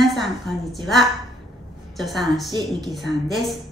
皆さんこんにちは。助産師みきさんです。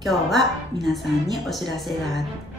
今日は皆さんにお知らせが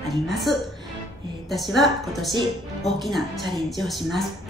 あります。私は今年大きなチャレンジをします。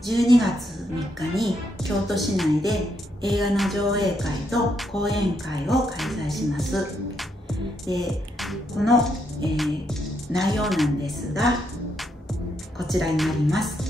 12月3日に京都市内で映画の上映会と講演会を開催します。でこの、えー、内容なんですがこちらになります。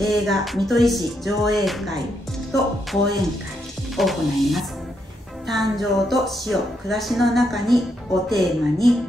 映画「見取り市上映会と講演会を行います。誕生と死を暮らしの中にをテーマに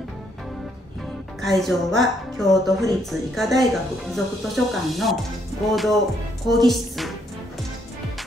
会場は京都府立医科大学附属図書館の合同講義室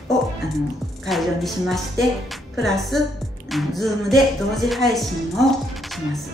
をあの会場にしましてプラスあの Zoom で同時配信をします。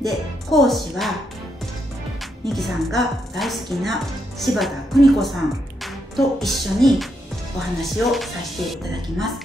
で講師はミキさんが大好きな柴田久美子さんと一緒にお話をさせていただきます。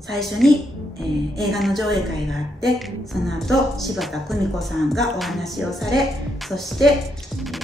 最初に、えー、映画の上映会があってその後柴田久美子さんがお話をされそして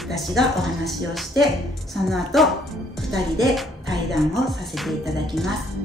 私がお話をしてその後2人で対談をさせていただきます、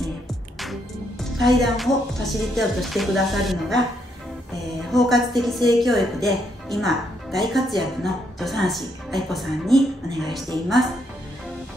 えー、対談をファシリテートしてくださるのが、えー、包括的性教育で今大活躍の助産師愛子さんにお願いしています。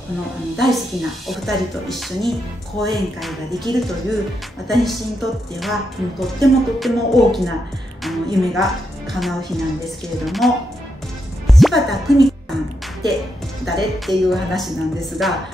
このあの大好きなお二人と一緒に講演会ができるという私にとってはとってもとっても大きなあの夢が叶う日なんですけれども柴田久美子さんって誰っていう話なんですが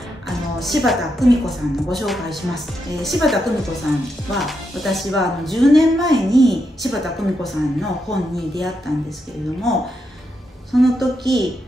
柴田久美子さんのご紹介します、えー、柴田久美子さんは私はあの10年前に柴田久美子さんの本に出会ったんですけれどもその時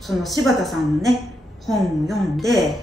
その柴田さんのね本を読んで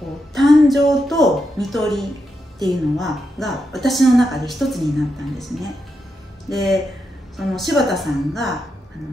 こう誕生と看取りっていうのはが私の中で一つになったんですね。でその柴田さんが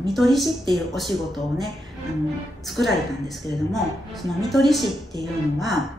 看取り師っていうお仕事をねあの作られたんですけれどもその看取り師っていうのは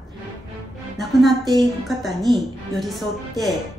亡くなっていく方に寄り添って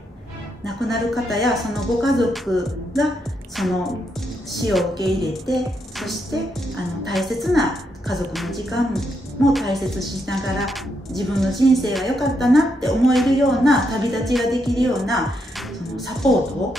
亡くなる方やそのご家族がその死を受け入れてそしてあの大切な家族の時間も大切しながら自分の人生が良かったなって思えるような旅立ちができるようなそのサポートを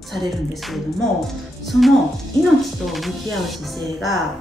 されるんですけれどもその命と向き合う姿勢が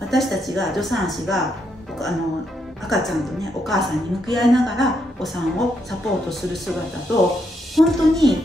私たちが助産師があの赤ちゃんとねお母さんに向き合いながらお産をサポートする姿と本当に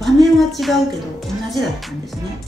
場面は違うけど同じだったんですね。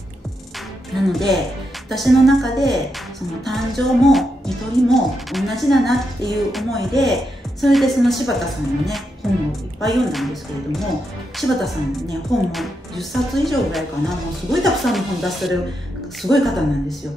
なので私の中でその誕生も看取りも同じだなっていう思いでそれでその柴田さんのね本をいっぱい読んだんですけれども柴田さんのね本も10冊以上ぐらいかな。もうすごいたくさんの本出してるすごい方なんですよ。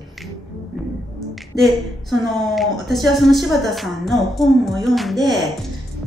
でその私はその柴田さんの本を読んで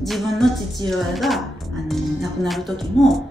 自分の父親があの亡くなる時も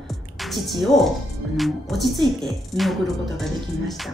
父をあの落ち着いて見送ることができました。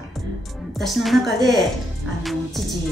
私の中であの父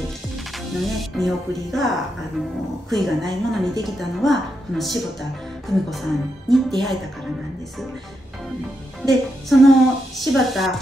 のね見送りがあの悔いがないものにできたのはこの柴田久美子さんに出会えたからなんです。でその柴田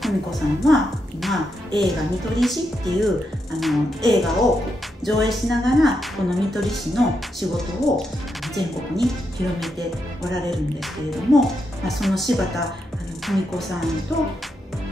久美子さんは今映画「見取り師」っていうあの映画を上映しながらこの見取り師の仕事を全国に広めておられるんですけれども、まあ、その柴田久美子さんと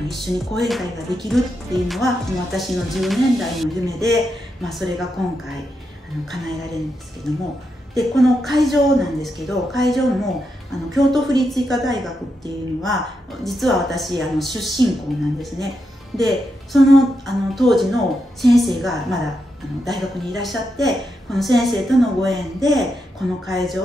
一緒に講演会ができるっていうのはもう私の10年来の夢で、まあ、それが今回あの叶えられるんですけどもでこの会場なんですけど会場もあの京都府立医科大学っていうのは実は私あの出身校なんですね。でそのあの当時の先生がまだあの大学にいらっしゃってこの先生とのご縁でこの会場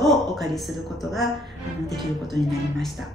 をお借りすることがあのできることになりました。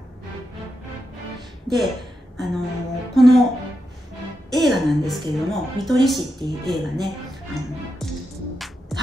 で、あの、この映画なんですけれども「見取り師」っていう映画ね、あの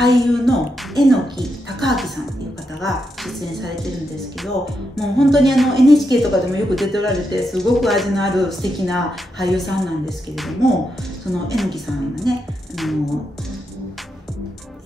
俳優の榎木孝明さんっていう方が出演されてるんですけどもう本当にあの NHK とかでもよく出ておられてすごく味のある素敵な俳優さんなんですけれどもその榎木さんがね、あの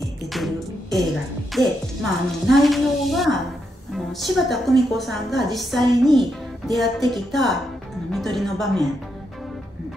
ー、出てる映画で、まあ、あの内容はあの柴田久美子さんが実際に出会ってきたあの看取りの場面。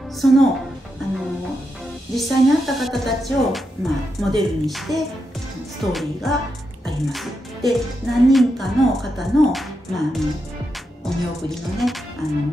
そのあの実際に会った方たちを、まあ、モデルにしてストーリーがあります。で何人かの方の,、まあ、お見送りのねあの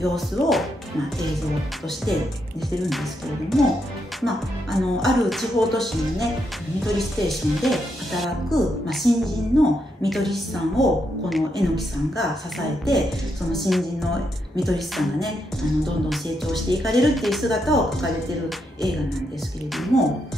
様子を、まあ、映像として出てるんですけれども、まあ、あのある地方都市のね看取りステーションで働く、まあ、新人の看取り師さんをこの榎木さんが支えてその新人の看取り師さんがねあのどんどん成長していかれるっていう姿を描かれてる映画なんですけれども、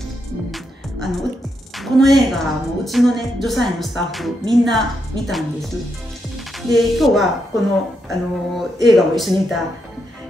うん、あのこの映画もうちのね助産院のスタッフみんな見たんです。で今日はこのあの映画を一緒に見た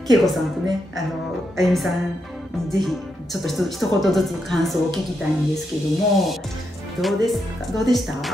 恵子さんとねあのあゆみさんにぜひちょっと一一言ずつ感想を聞きたいんですけども。どうですか？どうでした？そう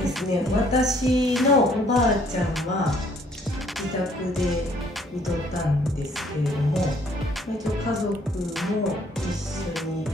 ですね。私のおばあちゃんは自宅で見とったんですけれども一応家族も一緒に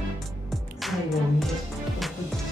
最後見送っ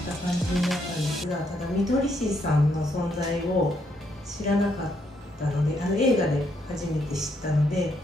た感じになったんですがただみどり師さんの存在を知らなかったのであの映画で初めて知ったので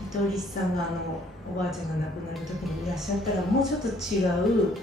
みどり師さんがあのおばあちゃんが亡くなる時にいらっしゃったらもうちょっと違う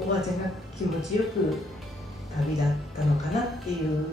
おばあちゃんが気持ちよく旅だったのかなっていう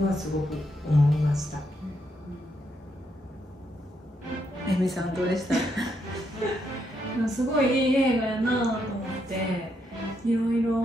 のはすごく思いました。えみさんどうでした？すごいいい映画やなと思っていろいろ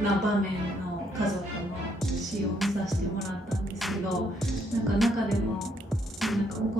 な場面の家族の詩を見させてもらったんですけどなんか中でも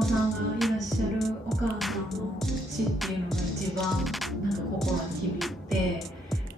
さんがいらっしゃるお母さんの死っていうのが一番なんか心に響いて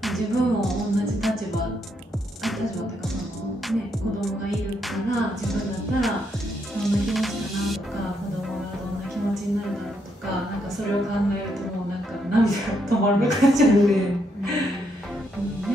自分も同じ立場立場っていうかそのね子供がいるから自分だったらどんな気持ちかなとか子供がどんな気持ちになるだろうとかなんかそれを考えるともうなんか涙が止まらなくなっちゃうん。で、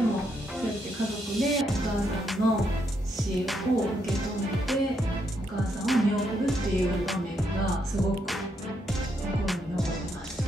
もそうやって家族でお母さんの死を受け止めてお母さんを見送るっていう場面がすごく心に残ってます。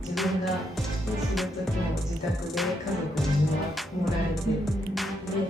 自分が死ぬ時も自宅で家族にもられて、ね、旅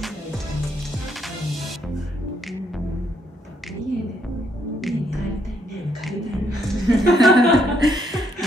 したい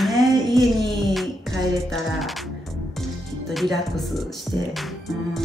ね。家に帰れたらきっとリラックスして、うん、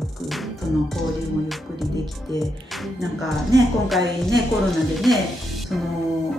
族との交流もゆっくりできてなんかね今回ねコロナでねその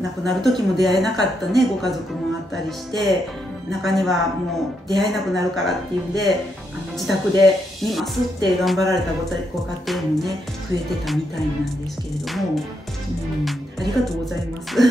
亡くなる時も出会えなかったねご家族もあったりして中にはもう出会えなくなるからっていうんであの自宅で見ますって頑張られたごご家庭もね増えてたみたいなんですけれども、うん、ありがとうございます。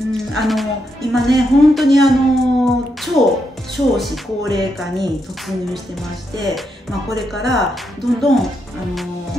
うん、あの今ね本当にあの超少子高齢化に突入してまして、まあ、これからどんどんあの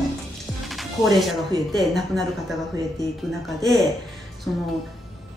高齢者が増えて亡くなる方が増えていく中でその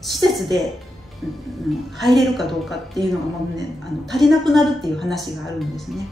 施設でうん、入れるかどうかっていうのがもうねあの足りなくなるっていう話があるんですね。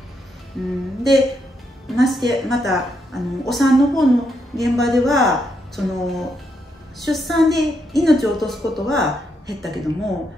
うん、でましてまたあのお産の方の現場ではその出産で命を落とすことは減ったけども、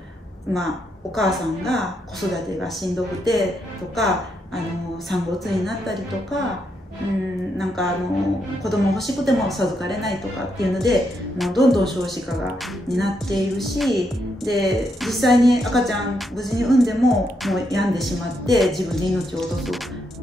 まあ、お母さんが子育てがしんどくてとかあの産後うつになったりとかうんなんかあの子供欲しくても授かれないとかっていうのでもうどんどん少子化がになっているしで実際に赤ちゃん無事に産んでももう病んでしまって自分で命を落とす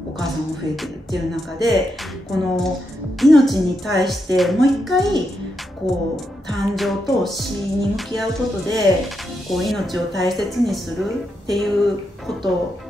お母さんも増えてるっていう中でこの命に対してもう一回こう誕生と死に向き合うことでこう命を大切にするっていうこと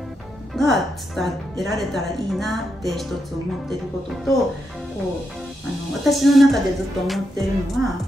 が伝えられたらいいなって一つ思ってることとこうあの私の中でずっと思っているのは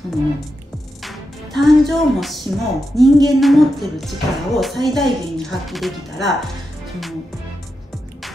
その誕生も死も人間の持ってる力を最大限に発揮できたらその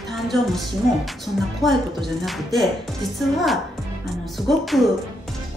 誕生も死もそんな怖いことじゃなくて実はあのすごく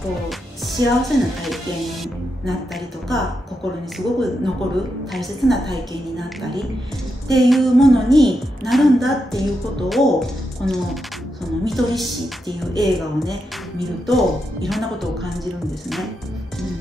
こう幸せな体験になったりとか心にすごく残る大切な体験になったりっていうものになるんだっていうことをこの「その見取り師」っていう映画をね見るといろんなことを感じるんですね。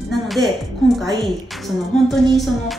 うん、なので今回その本当にその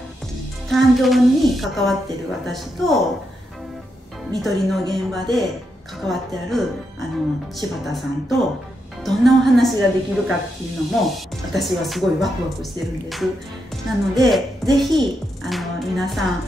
誕生に関わってる私と看取りの現場で関わってあるあの柴田さんとどんなお話ができるかっていうのも私はすごいワクワクしてるんです。なので是非あの皆さん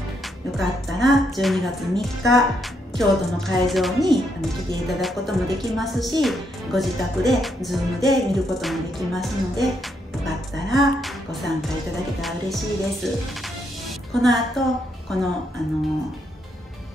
よかったら12月3日京都の会場に来ていただくこともできますしご自宅で Zoom で見ることもできますのでよかったらご参加いただけたら嬉しいです。この後このあの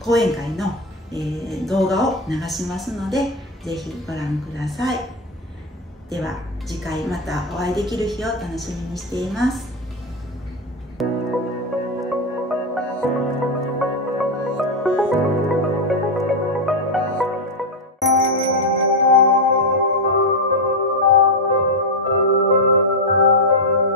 講演会の、えー、動画を流しますのでぜひご覧ください。では次回またお会いできる日を楽しみにしています。